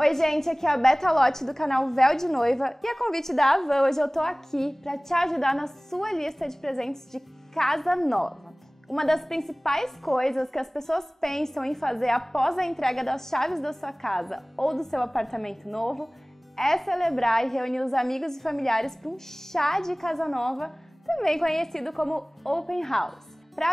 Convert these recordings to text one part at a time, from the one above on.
Oi, gente, aqui é a Beta Lotte do canal Véu de Noiva e a convite da Avan, hoje eu tô aqui para te ajudar na sua lista de presentes de casa nova. Uma das principais coisas que as pessoas pensam em fazer após a entrega das chaves da sua casa ou do seu apartamento novo é celebrar e reunir os amigos e familiares para um chá de casa nova, também conhecido como Open House, para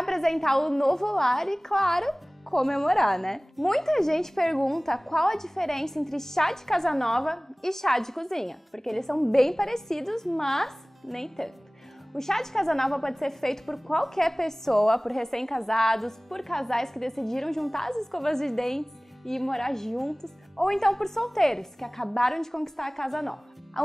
apresentar o novo lar e, claro, comemorar, né? Muita gente pergunta qual a diferença entre chá de casa nova e chá de cozinha, porque eles são bem parecidos, mas nem tanto. O chá de casa nova pode ser feito por qualquer pessoa, por recém-casados, por casais que decidiram juntar as escovas de dentes e morar juntos, ou então por solteiros que acabaram de conquistar a casa nova. A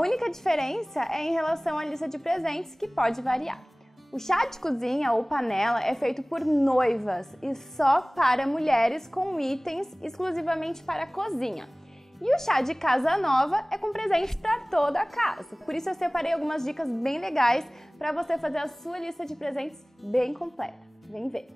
única diferença é em relação à lista de presentes, que pode variar. O chá de cozinha ou panela é feito por noivas e só para mulheres com itens exclusivamente para a cozinha. E o chá de casa nova é com presentes para toda a casa. Por isso eu separei algumas dicas bem legais para você fazer a sua lista de presentes bem completa. Vem ver!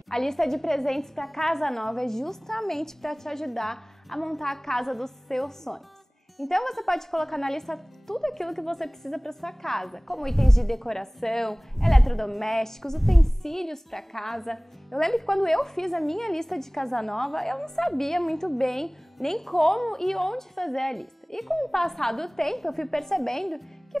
A lista de presentes para casa nova é justamente para te ajudar a montar a casa dos seus sonhos. Então você pode colocar na lista tudo aquilo que você precisa para sua casa, como itens de decoração, eletrodomésticos, utensílios para casa. Eu lembro que quando eu fiz a minha lista de casa nova, eu não sabia muito bem nem como e onde fazer a lista. E com o passar do tempo, eu fui percebendo que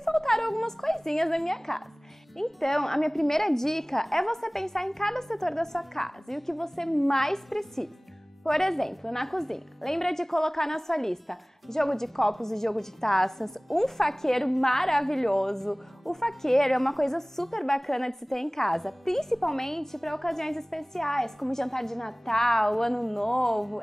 faltaram algumas coisinhas na minha casa. Então, a minha primeira dica é você pensar em cada setor da sua casa e o que você mais precisa. Por exemplo, na cozinha, lembra de colocar na sua lista jogo de copos e jogo de taças, um faqueiro maravilhoso. O faqueiro é uma coisa super bacana de se ter em casa, principalmente para ocasiões especiais, como jantar de Natal, Ano Novo,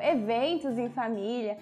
eventos em família.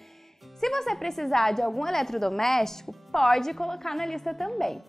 Se você precisar de algum eletrodoméstico, pode colocar na lista também.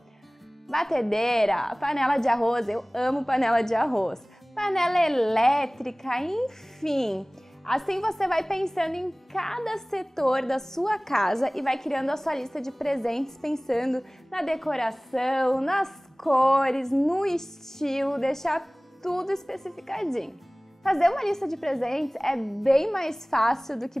Batedeira, panela de arroz, eu amo panela de arroz, panela elétrica, enfim. Assim você vai pensando em cada setor da sua casa e vai criando a sua lista de presentes pensando na decoração, nas cores, no estilo, deixar tudo especificadinho. Fazer uma lista de presentes é bem mais fácil do que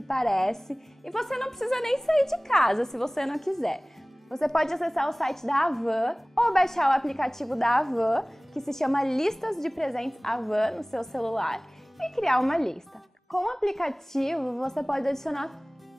parece e você não precisa nem sair de casa se você não quiser. Você pode acessar o site da Avan ou baixar o aplicativo da Avan, que se chama Listas de Presentes Avan no seu celular e criar uma lista. Com o aplicativo, você pode adicionar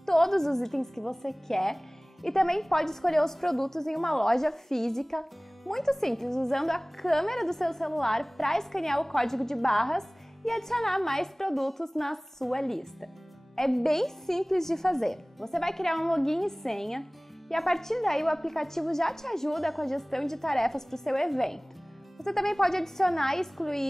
todos os itens que você quer e também pode escolher os produtos em uma loja física. Muito simples, usando a câmera do seu celular para escanear o código de barras e adicionar mais produtos na sua lista. É bem simples de fazer. Você vai criar um login e senha e a partir daí o aplicativo já te ajuda com a gestão de tarefas para o seu evento. Você também pode adicionar e excluir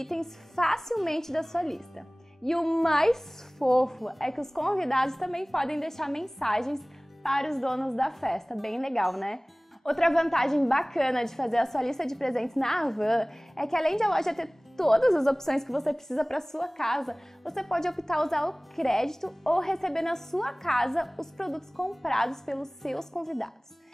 itens facilmente da sua lista. E o mais fofo é que os convidados também podem deixar mensagens para os donos da festa. Bem legal, né? Outra vantagem bacana de fazer a sua lista de presentes na Avan é que além de a loja ter todas as opções que você precisa para sua casa, você pode optar usar o crédito ou receber na sua casa os produtos comprados pelos seus convidados.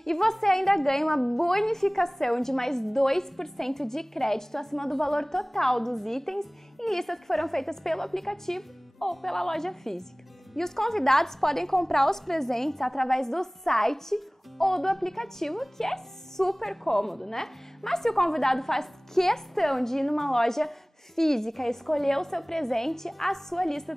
E você ainda ganha uma bonificação de mais 2% de crédito acima do valor total dos itens em listas que foram feitas pelo aplicativo ou pela loja física. E os convidados podem comprar os presentes através do site ou do aplicativo, que é super cômodo, né? Mas se o convidado faz questão de ir numa loja física, escolher o seu presente, a sua lista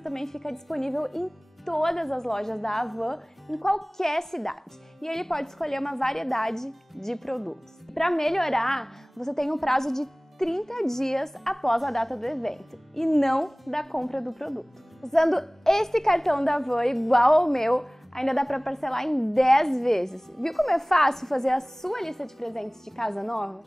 também fica disponível em todas as lojas da Avan em qualquer cidade. E ele pode escolher uma variedade de produtos. Para melhorar, você tem um prazo de 30 dias após a data do evento e não da compra do produto. Usando esse cartão da Avan igual ao meu, ainda dá para parcelar em 10 vezes. Viu como é fácil fazer a sua lista de presentes de casa nova?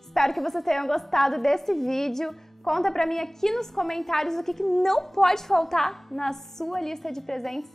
Espero que vocês tenham gostado desse vídeo. Conta para mim aqui nos comentários o que, que não pode faltar na sua lista de presentes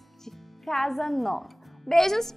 Casa Nó. Beijos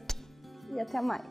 e até mais!